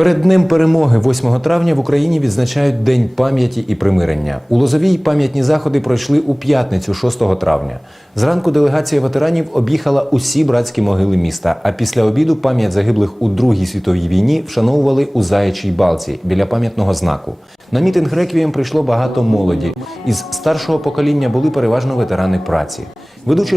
Перед днем перемоги 8 травня в Україні відзначають День пам'яті і примирення. У Лозовій пам'ятні заходи пройшли у п'ятницю, 6 травня. Зранку делегація ветеранів об'їхала усі братські могили міста. А після обіду пам'ять загиблих у Другій світовій війні вшановували у Заячій балці біля пам'ятного знаку. На мітинг реквієм прийшло багато молоді. Із старшого покоління були переважно ветерани праці. Ведучі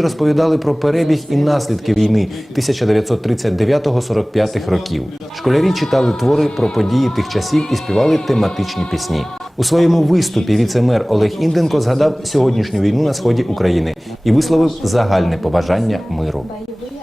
розповідали про перебіг і наслідки війни 1939-45 років. Школярі читали твори про події тих часів і співали тематичні пісні. У своєму виступі віце-мер Олег Інденко згадав сьогоднішню війну на сході України і висловив загальне побажання миру.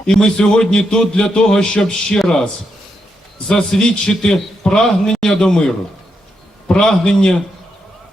І ми сьогодні тут для того, щоб ще раз засвідчити прагнення до миру, прагнення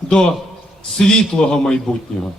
до світлого майбутнього.